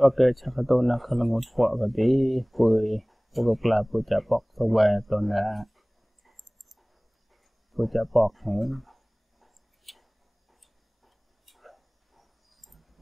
Oke, cakato là kalangot chả bọc puy, về po chapok to chả bọc na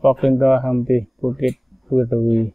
bọc chapok đó hầm tin to kết ti pukit putui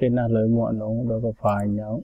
kết là lời muộn nó đó có phải nhau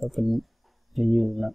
đó có như na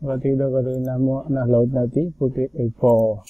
và thì đó có đi na muộn na lời na tí pukit ai phò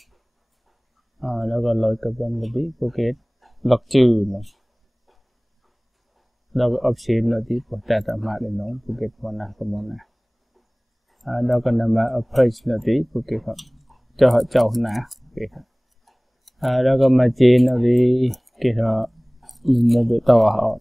à đó có lời cái bên là tí pukit lọc trừ này đâu có option à, là tí của ta tạm mát để nó pukit mana ke mana à đâu có nằm ở page là tí pukit cho họ chầu na okay. à đâu có mà trên là tí cái họ một bị to họ.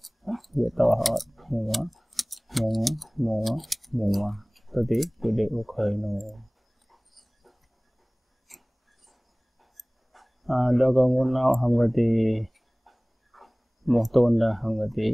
Bị to họ, mua mua mua mua tôi tí tôi để ok nó à đâu có muốn nào, không có thì muhtuunda hangati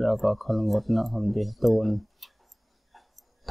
แล้วก็คอนงดนะผมดีตูน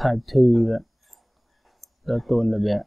ถ่ายทือแล้วตูนแบบ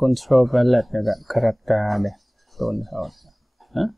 control palette เนี่ยก็คาแรคเตอร์เนี่ยตูนเขาฮะ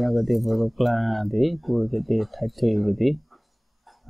แล้วก็ที่พูดกลาที่พูดที่ถ่ายทือที่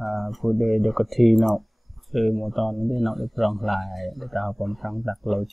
อ่าพูดเดี๋ยวก็ทีเนาะคือมตอนนั้นที่เนาะได้ปรองลายเดี๋ยวเราผมทั้งตักโลจ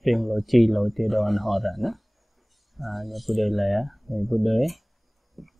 เพียงโลจีโลจีดอนหอดนะ lối tiêu đòn họ ra nữa à nhà pur de lẻ thì pur de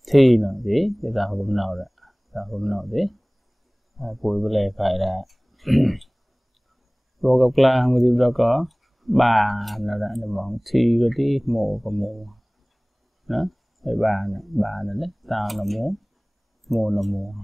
thi nó gì để tao hôm nào ra hôm nào gì à phải là vô gặp là không có có bà là đã là món thi cái tí mồ có mồ đó, cái bà nè bà nè đấy, tao là muốn mồ là mồ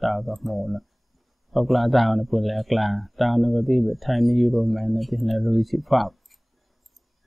tao có mồ nè. Hoặc là tao là quên lẽ là tao nó có tí bị thay như roman nó thì là rồi chịu phạm.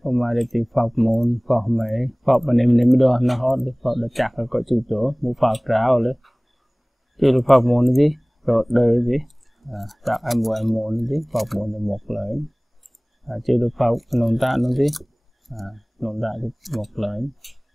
formality formon formal ផបនេះនេះម្ដងណោះអត់ផបដល់ចាក់ក៏ជួយទៅមួយផបក្រៅលើជួយផប mon នេះទៅដើនេះដាក់ m1 m1 នេះផប mon ទៅមកឡើងជួយទៅផបក្នុងតានោះនេះក្នុងតាទៅមកឡើង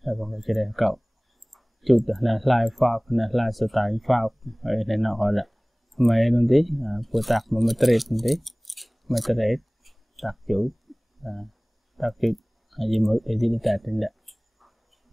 ហើយបងជិះកោជួយទៅណាស់ឡាយផបណាស់ឡាយស្តាញផបហើយនៅណោះអត់ម៉ែនោះទេពូតាក់មកមេត្រេតនោះទេមេត្រេតតាក់ជួយអា đấy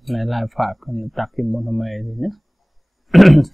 này lai phao còn tạc cái môn hôm nay thì nữa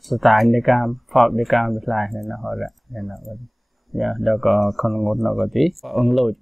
sở ni để cam phao để cam được lại nên nó họ na nên nó vậy dạ đó có con ngột nó có tí ứng lôi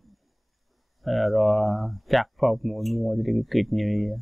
rồi chặt phục một mùa thì cái kịch như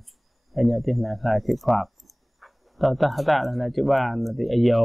anh nhớ ti này là chữ pháp ta ta ta là chữ ba là thì Ayo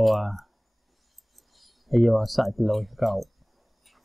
vô ai sa ti lo ka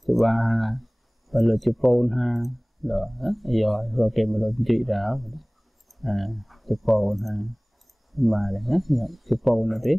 chữ ba và lo chữ phone ha đó ai rồi. Kèm một lối chữ đó. À chụp phone ha. Mà để nhắc nhá. Chụp phone này tí.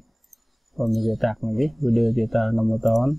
Còn mình giờ tạc này tí. Vừa đưa chữ ta nằm một tón.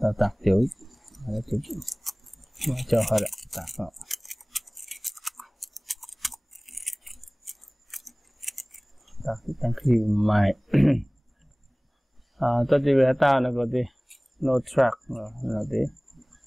Ta tạc chữ chữ cho họ đã tạc họ tạc cái tăng khi mày. À tôi chỉ về tao nó có tí no track nó tí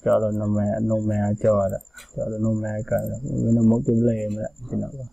cho là nó mẹ nó mẹ cho đó. Cho là nó mẹ cả cái nó một cái lề đó. Thì nó có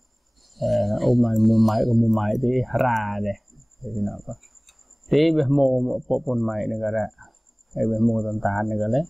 à, ôm mà mua máy có mua máy thì ra đây. Thì nó có. Tí về mua một bộ phận máy này cả đó. Hay về mua tàn tàn này cả đấy.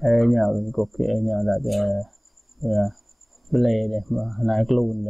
Hay nhờ cái cục kia, nhờ là à, à, để bele mà naik luôn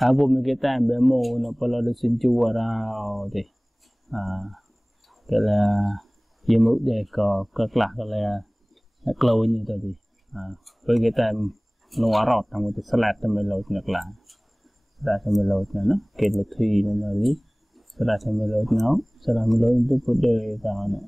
deh na tinggal deh ah fit oma ada tin an tin noma noma di thì à cái là gì mũi để có các lạc cái là nó lâu như thế thì à với cái tem nó rót trong cái salad thì mình lâu ngược lại ra thì mình lâu nó kết là thủy nó lý setelah saya melalui no setelah melalui itu bude tahu no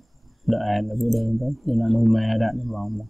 dah ada bude nó, ina no merah ni mama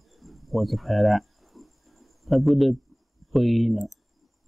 bộ chụp ra nó bude pui nó,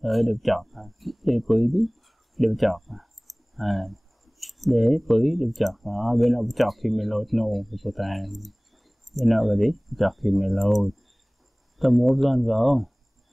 ở được chọt à. Để đi được chọt à à để pui được chọt đó bên nào chọt thì mình lột nô của ta. Bên nào rồi đi chọt thì mình lột. Ta mua lên rồi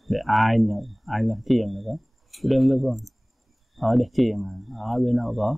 để ai nhỉ ai là tiền rồi đó. Đêm đó con. Ở để tiền à. Ở bên nào có.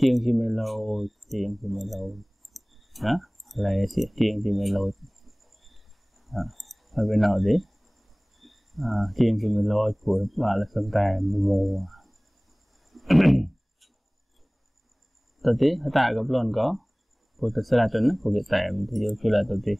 Chiên thì mình lâu chiên thì mình lâu đó là chiên thì mình lâu à, ở bên nào đấy quién que me lo por vale santa mo ta ti ta gặp lon có por ta sala ton por que ta em ti yo chula ta ti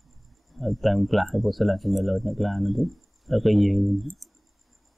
ta em pla por sala se me lo na kla na ti ta ko yu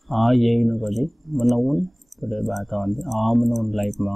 ở yu nó có ti mà nó uống có đợi bà tòn ti ở mà nó lấy mà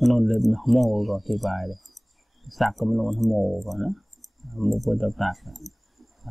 mà nó lấy mà mồ có ti bài đấy sạc có mà nó mồ có nó mồ por ta sạc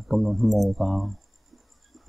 có nó mồ có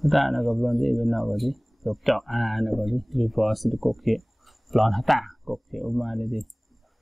hata na ka blon gì bên nào ko gì? Chok chok a na ko gì? Reverse di ko ki blon hata ko ki o ma de di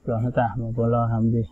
blon hata ma ko lo gì?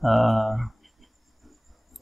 Ờ, à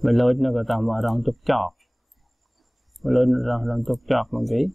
mình lôi nó có tầm mà rong chục chọt mình lôi rong rong chục chọt mà cái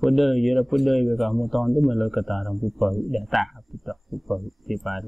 bữa đời, dưới là bữa đời về cả một ton tức mình lôi cả tà rong bụi bự để tạ bụi chọt bụi bự thì phải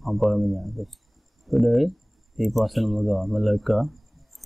không bơ mình nhận được. Bữa đời thì bỏ sân một rồi mình lôi cỡ.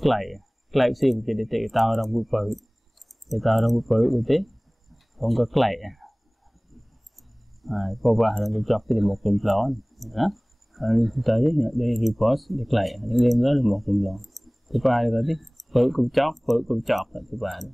Lại lại xìm thì để tự tao rong bụi bự sekarang perlu itu untuk kelai rồi cô vào rồi chọn cái một cụm lõn đó rồi tới đây repost để lại những đêm đó là một cụm lõn thứ ba là cái phở cụm chót phở cụm chọt là thứ ba đó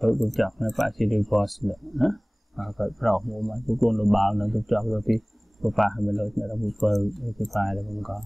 phở cụm chọt là phải chỉ repost được đó và cái pro mua mà cuối cùng là bao nó cụm chọt rồi thì cô vào mình lấy nữa là một phở thứ ba là không có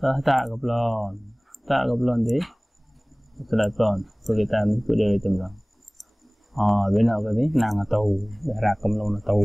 ta ta gặp lon ta gặp lon đấy ta lại lon itu bilang mình benar tầm lòng à bên nào cái đấy nàng là tù. Ra cầm lon là tù.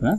Hả?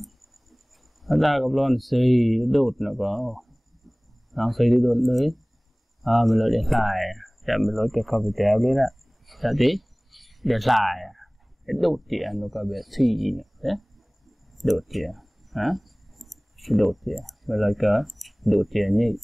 Ta gặp lon xì đột nó có. Nó xì ờ, dạ, đi đột dạ, đấy à mình lấy để lại để mình lấy cái coffee téo đấy ạ đã tí. Để lại cái đột thì nó có bị gì nữa. Đấy đột tiền hả? Đột tiền mình lấy cái đột tiền như.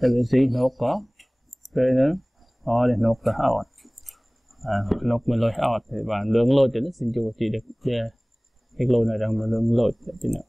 Tại vì suy nó có. Cái nữa. អត់ទេលោកទៅអត់អាលោកមិនលុយអត់ទេបាទលឿងលូចទៅនេះសិនជួជីដឹកជាឯកលូននៅដល់លឿងលូចទៅណា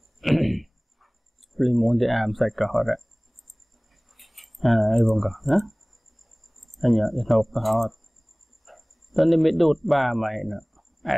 ព្រីមូនទៅអាមសាច់ក៏ហត់អាអីបងក៏ណាអញយកទៅអត់តើនេះមានដូតបាម៉ៃណា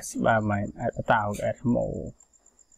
S បាម៉ៃអត់តោក S ម៉ូ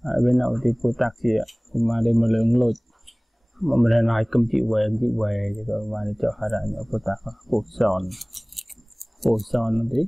ហើយវានៅទីពូតាក់ជាគុំមកលើលឿងលូច mà để cho hai đại nữa phụ tạc phụ son. Phụ son nó đi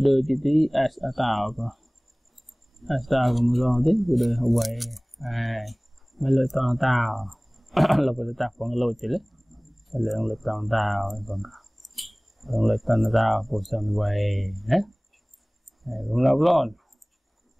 đưa chị tí s tao cơ. S tao cũng lo tí phụ đưa về à mấy toàn tàu. Là có tập bằng lôi chỉ lắm. Lượng lưỡi toàn tàu còn lượng lưỡi toàn tàu bộ sân quầy cũng lâu lon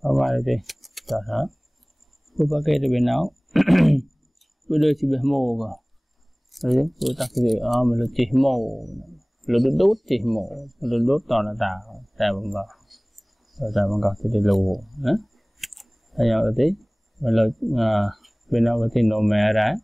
không phải gì trời hả? Tôi có bây giờ chỉ bị mồ vào đấy tôi tắt cái gì à mình là chỉ mồ là đốt đốt chỉ mồ đốt đốt toàn là tà, tà bằng vào tà bằng vào thì để lù đấy thấy nhau tí mình là bên nào có tin đồ mẹ đã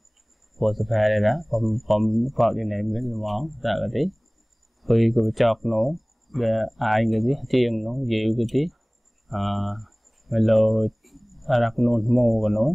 của sự phê đó, phòng, phòng, phòng cái này mình món tà cái tí. Vì cái chọc nó để ai người tí chiên nó dịu cái tí. À mình là ta đặt nôn mô của nó.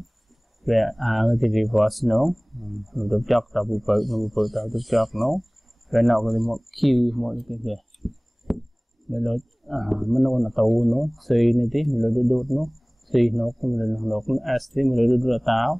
where r the reverse no mình được chọc tao bụi bự mình bụi bự tao được chọc nó rồi nào có một q một cái gì mình lối mình nó là tàu nó c này tí mình lối đốt đốt nó c nó cũng là nó cũng s tí mình lối đốt đốt tao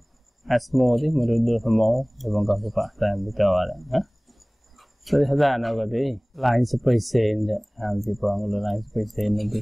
s mô tí mình lối đốt thầm mô rồi bằng gặp phải tại mình cho rồi hả rồi thật ra nó có tí line space này làm gì bằng là line space này tí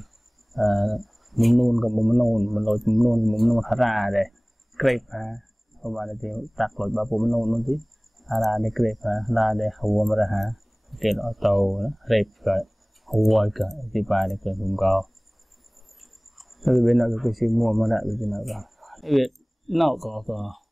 mình nôn กับ mình nôn mình lối mình nôn mình nôn hara đấy Crepa kemarin dia tak loj bapu menung nanti ada ada crepa ada ada hawa merah tel atau rep ke hawa ke di pada ke tunggal tapi benar ke semua mana itu nak bah ini nak kau kau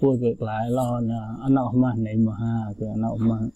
ពួកគេខ្លាយឡនអណោះម៉ាស់នៃមហាគឺអណោះម៉ាស់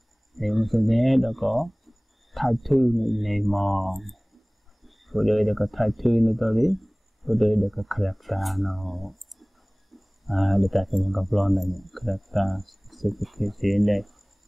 នៃមសនេដល់ក៏ថៃធឺនៃនៃមកពួកគេដល់ក៏ថៃធឺនៅទៅនេះពួកគេដល់ក៏ក្រាក់តាណោ department of loan dan kereta certificate sih deh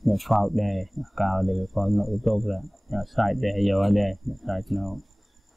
nak file deh kau deh file nak utuh lah nak site deh jawab deh nak site nak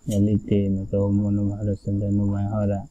nak liti nak tu mana ada senda nama ada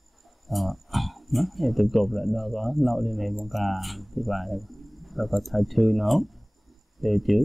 nah itu tutup lah dah kau nak di mana muka tiba lah kau kau type two nak deh tu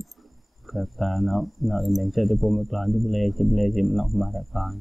kereta nak nak di mana cerita pun muka tu boleh je boleh je nak marah pang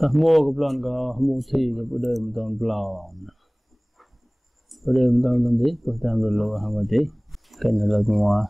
តោះមួកប្លន់ក៏មួធីក៏ដើមមិនតន់ប្លន់ bộ tam rồi lo hàng gì cái này là mua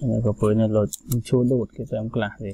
cái có bữa là là chua đột cái tam cả gì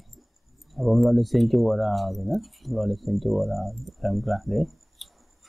Abang lo lesen chua ra tu na, lo lesen chua ra dalam kelas dia.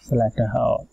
select out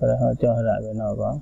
select out cho lại bên nào có.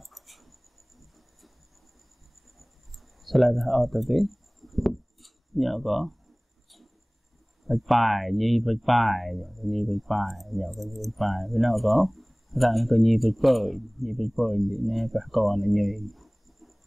Select out từ tí. Nhỏ có. Bạch bài nhi bạch bài. Nhỏ có bạch bài nhỏ bạch bài. Bên nào có rằng nó có nhi bạch bơi nhi bạch bơi thì nè các con là nhi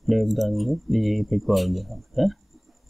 đêm tân đi bạch bơi vậy hả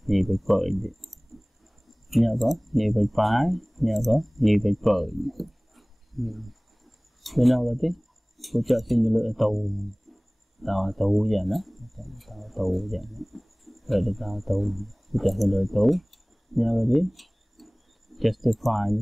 nhi bạch bơi nhờ có nhị bạch phái nhờ có nhị bạch bởi bên nào là tí cô chợ xin lựa tàu. Tàu tàu vậy đó. Tàu tàu vậy rồi được tàu tàu. Cô trợ xin lựa tàu. Nhờ là tí justify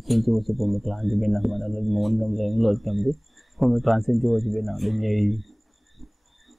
ខ្ញុំមិនទាន់សិនជួជីវិតណាដូចញី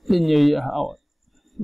ដូចញីអត់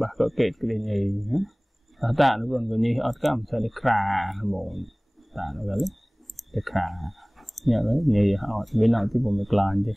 បាទក៏កេតគេញីណាតាអនុរនក៏ញីអត់កម្មចាលិក្រាហ្មងតាអនុរនលិក្រាញ៉ាំញីអត់មានឡើងទីពុំមិនខ្លាញ់ទេ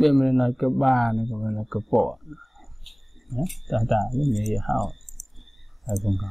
វាមិនណាក៏បានក៏មិនណាក៏ពកណាតាតាញីអត់ហើយផងក៏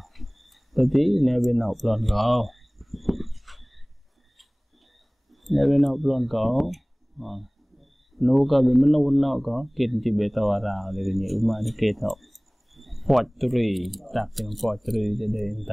ទៅទីនៅវាណោប្លន់ក៏នៅវាណោប្លន់ក៏អ ka bên mình nô nô có? Kết chỉ bê tàu ra để như mà đi kết hợp pottery taping pottery jadi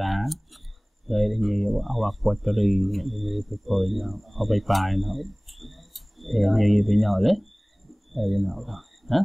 cái phơi nó awak pottery ni nó. People nhiều cái nhỏ đấy. Đây là nhỏ. Nhau hả?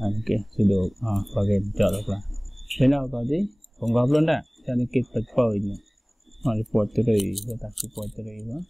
Anh kia nào dụng à và ah trợ cara là thế nào có gì không gặp luôn đã. Cho nên kịp bạch phơi nhỉ mà đi pottery người ta quạt trì đó.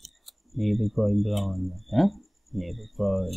Nhiều cái phơi rồi. Hả? Nhiều cái phơi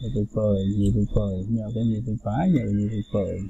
nhiều tuyệt vời gì tuyệt vời nhờ cái nhiều bị phá nhiều gì tuyệt vời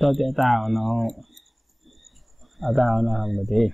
cho cái tao, nó ở tao nó không được đi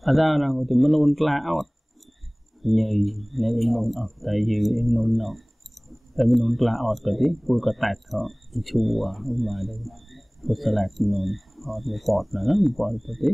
ở à, tao nó thì mình luôn cloud. Nhì nên em luôn ở tại vì em luôn nó tại mình luôn cloud cái gì vui có tạt họ. Chua mà đây tôi sẽ lại luôn. Họ một bọt nữa một bọt cái tí.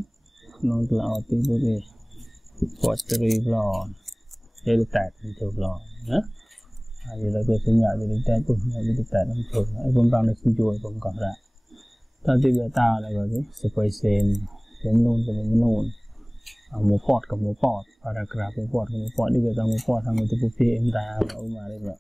Luôn cloud thì vui đi. Bọt three lò đây là tạt chua lò nữa อยู่ระเบียดสัญญาอยู่ในแต่ปุ่มอยู่ในแต่ต้องถูกไอ้ปุ่มบางในคุณจุยผมก่อนละถ้าที่เบียตาอะไรแบบนี้สเปเซนเป็นนู่นเป็นนู่นหมูปอดกับหมูปอดปารากราฟหมูปอดกับหมูปอดนี่เกิดจาหมูปอดทางมันจะปุ๊บเพี้ยนตาออกมาได้แบบ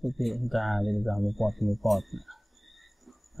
ปุ๊บเพี้ยนตาจะเกิดจากหมูปอดหมูปอด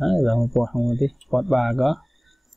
ฮะจากหมูปอดทางมันที่ปอดบาก็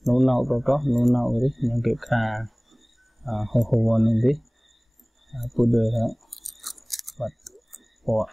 นู่นเน่าก็ก็นู่นเน่าก็ยยังเก็บคาหัวหัวนึงที่ปุ๊บเลยฮะ ក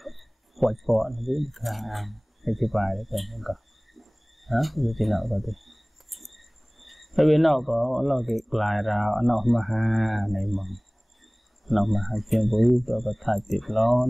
ពាត់ពាត់នេះគឺអាមអธิบายទៅហ្នឹងក៏ហ៎វាទីណោក៏ទៅហើយវាណោក៏ឡោគេក្លាយរោអណោមហានៃមកណោមហាជាវូក៏បថាទីឡន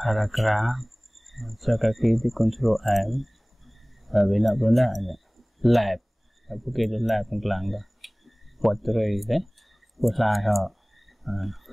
paragraph ចូលកាគីទី control m ហើយវាណោបណ្ដានេះ lab ហើយពួកគេទៅ lab ខាងខ្លាំងក៏ពាត់ត្រីទេពួកឡាយហ៎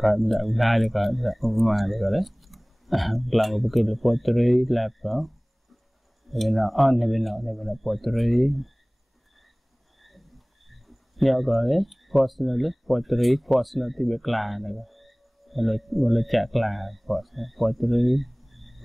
កើតដាក់ឡាយឬក៏ដាក់ឧបមាឬក៏ដែរ Kelang pukul potri lapa. Nebena on nebena nebena potri. Ya kau personal potri personal tiba kelang naga. Walau walau cak kelang personal potri.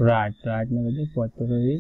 Raj raj naga tu potri.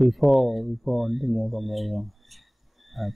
Before before tu mau kamu.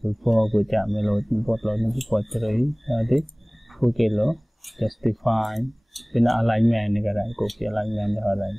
Before aku cak melot potri nanti potri nanti pukul lo justify പിന്നെ alignment ka rai ko ki alignment ha rai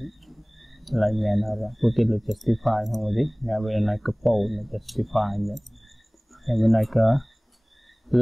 alignment ha rai ko ki lo justify ha mo di na we na ka po na justify ne na we na ka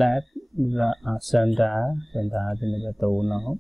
left ra center. Center thì nó to nó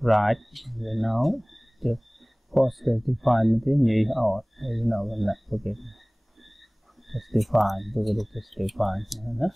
right, we now just post justify ne thì nhị out. We now we na ko ki justify ko ki justify ha na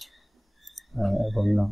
ai vẫn nào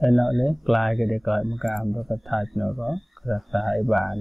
එනවලේ ක්ලායක දෙකයි මක හම්බක තාචනක කරක්තායි බාන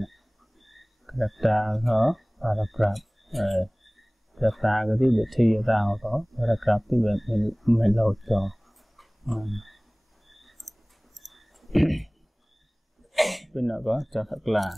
කරක්තාහ පරප්‍රප් කරක්තාගති දෙතියතාවක පරක්‍රප්ති මෙලෝච්චෝ පින්නක චක්ලා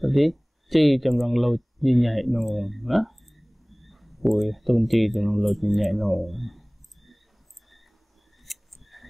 ප්‍රති ជីចម្រងលោចញញែកនោះណា ពួកទុនទីក្នុងលុយញ៉ែណូ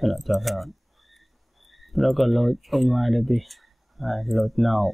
អត់ចោះแล้วก็โหลดออกมาเลยพี่อ่าโหลดนอก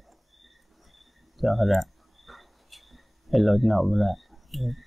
จอละไอ้โหลดนอกมาละ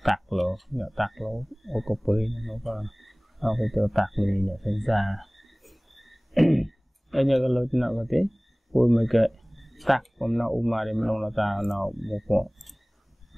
ตักโหลเนี่ยตักโหลโอ้ก็ปืนแล้วก็เอาไปตัวตักเลยเนี่ยเป็นซาแล้วเนี่ยก็โหลดนอกก็พี่พูดมาเกิดตักผมนอกออกมาเลยมันลงละตาเราหมก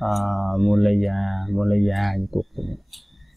Ờ, Mulaya Mulaya như cuộc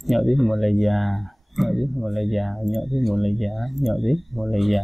nhỏ tí Mulaya nhỏ tí Mulaya nhỏ tí Mulaya nhỏ tí Mulaya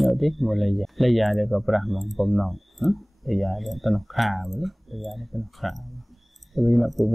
nhỏ tí Mulaya để dia nó khà pomnong đấy, dia để kha nó khà. dia bây giờ cũng nak pun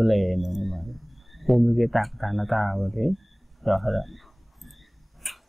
mà cô mới cái tạc tanah ta rồi thế. Rồi. Đó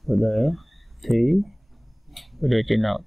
bây đấy, thì bây đấy trên nào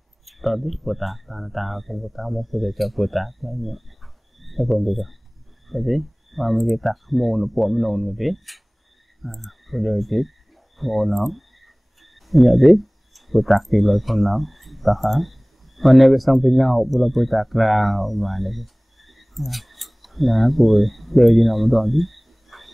ta biết của ta tanah ta không của ta một bây giờ cho của ta cái nhỉ cái còn được rồi jadi mami kita mau nupu menon gitu ah udah itu mau nong jadi putak di loy kon nong taha mana besang pinyau pula putak rau mana gitu nah bùi chơi gì nào đó đi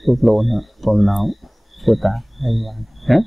thuốc lộn hả? Còn nóng putak hay mà. Hả?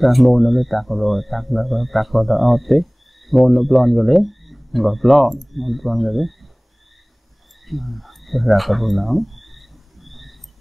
Ta mô nó lấy tạc rồi. Tạc rồi tạc rồi ta out đấy mô nó blon rồi đấy. Gọi blon nó blon rồi đấy. రాకపోతున్నాం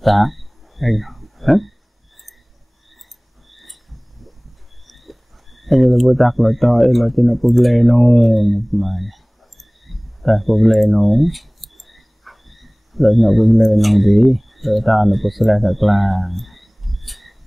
తా Ayo lo buat aku to, lo tina probleno, kemana? Ta probleno, lo tina probleno di, lo ta lo buat selai tak kelang.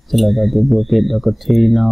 Selai tak tu buat kit lo keti no,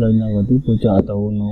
lo tina buat tu buat jatuh no,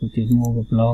buat jatuh ngô gặp lo.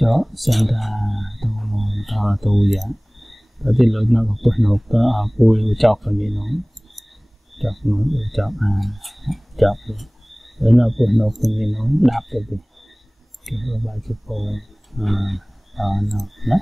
Chó sang ra tu ta tu ya ta ti lo na ko no ta a pu u chok ka mi no chok no u chok a chok lo na pu no ka mi no đáp được đi. Cái lo ba chu po à à no na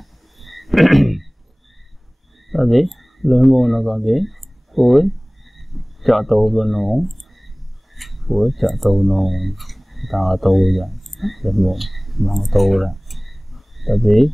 ta đi lo mo nó ka đi ui cho tu lo no ui cho tu no ta tu ya lo mo mong tu rồi. Tapi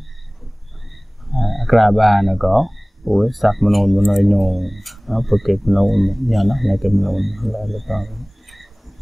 akraba nó có ủi sạc mà nôn mà nơi nhồ nó phải kịp nôn nhà nó này kịp nôn là được con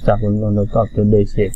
sạc mà nôn được tập cho đây xịt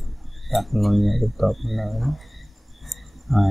sạc nôn nhà được tập nó à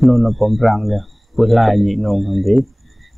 nôn nó bom răng rồi bữa lại nhị nôn hơn tí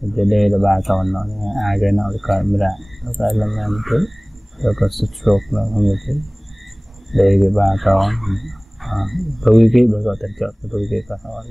thì đây là ba tòn nó ai cái nào được coi mới ra nó cái là em thứ rồi có stroke nó không được thứ đây cái ba tòn प्रभु भगवतन चौथ प्रभु के कहा और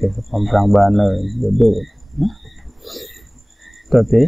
कैसे कम प्रांग बान जो दो तो ते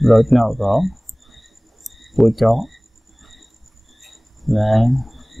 lối nào có của chó nè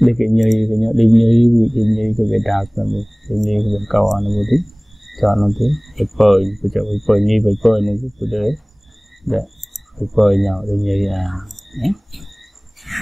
đi cái nhây cái nhớ đi nhây vui đi nhây cái việc đạt là một cái nhây cái việc cầu là một tí cho nó tí phải phơi phải cho phải phơi nhây phải phơi nên cái đấy để phải phơi nhau đi nhây à nhé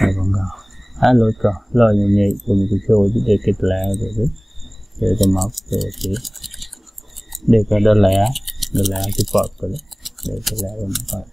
phải còn cầu allora qua lo nei come dicevo di che la vedi vedi ma vedi để cái đó là đó là cái part của đấy để cái là cái part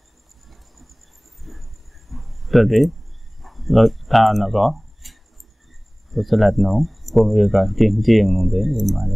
rồi đấy rồi ta nó có rồi sẽ là nó cùng với cả tiền tiền luôn đấy nhưng mà là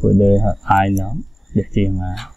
của đời ai nó để tiền à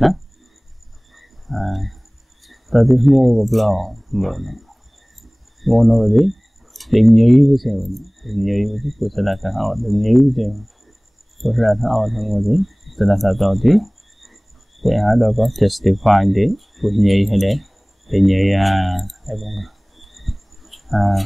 đó à ta đi mua một lò mở nó di định nhí với xem định nhí với cái của là ta họ định nhí với của là ta họ thằng ngồi đi là ta tao đấy của á đâu có justify đi của nhí hay đấy. Thì nhí à hay không à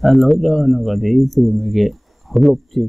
à lối đó nó có thể phù mình cái hỗn lục gì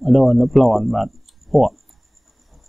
ở đó nó plon bạn. Họ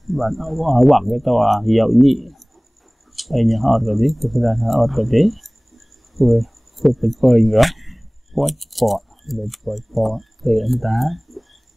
bạn ở quảng cái tòa dậu nhị. Đây nhà họ có thể của là họ có superpoigra port port ដូច port port គឺអន្តរ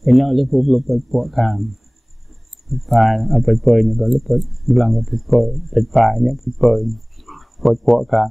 វិញលើពូលពូចពួកខាងបាយអពុយពុយនឹងក៏លពុយម្លងពុយពុយពេចបាយនេះពុយពុយពុយពួកខាង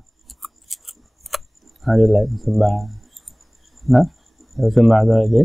ហើយលើសម្បាណាលើសម្បាទៅទេ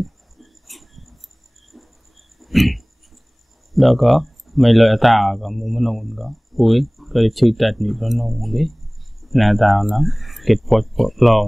ដល់ក៏មិនលើតាក៏មុំនោះក៏ពួយក៏ជឿតាត់នេះក៏នោះទេ ណាតាហ្នឹងគេពត់ពត់ឡង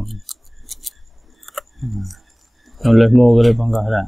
នៅលើមកលើបងក៏ដែរ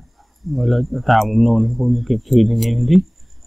មកលើតាមមុនពួកគេជួយនេះនេះ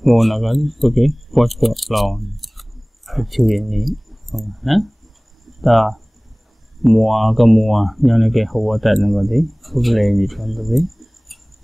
មកណាក៏ពួកគេពត់ពត់ឡងជួយនេះណាតាមួក៏មួញ៉ាំគេហួរតែនឹងក៏ទេពួកលេងនេះផងទៅទេ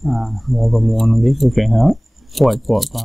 អាមួក៏មួនឹងទេពួកគេហៅពត់ពត់ក៏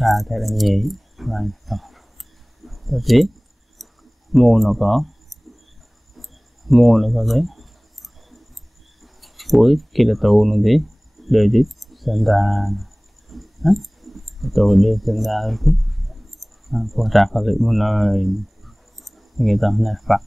ការតែញ៉ៃបានតទៅទេ Mô nó có. Đấy. Cuối kia là tù nó gì Đời tí Sơn đà Tù đi sơn ra tí Phổ trạc có lị một nơi Người ta này phạt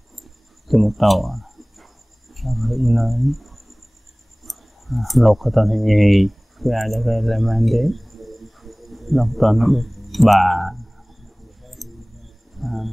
Từ một tàu Lị một nơi lột cái tàu này nhì. Cái ai đã làm ăn đấy đến. Tàu nó bà. À,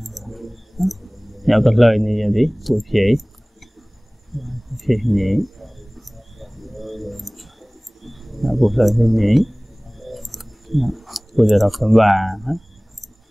nhỏ cái lời này giờ đi buổi phía phía nhỉ. Buổi lời này nhỉ. Buổi giờ đọc tầm bà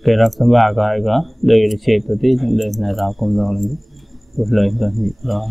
cái đọc tầm bà có ai có? Đây là chế tổ tí trong đây này đọc cũng rồi. Này lời lời nhỉ đó.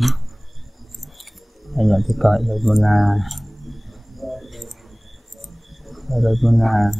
Anh gọi thì coi, lời môn à lời môn à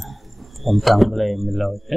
ông tăng lời mình lời thế.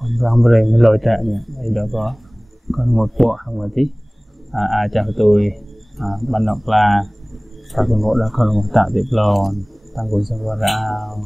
ramrai meloitaknya itu ko kon ngopo hang mati a cha tôi ban đọc là ta kun ngộ đã kon ngộ tạo tiếp lòn tăng quân sang qua rao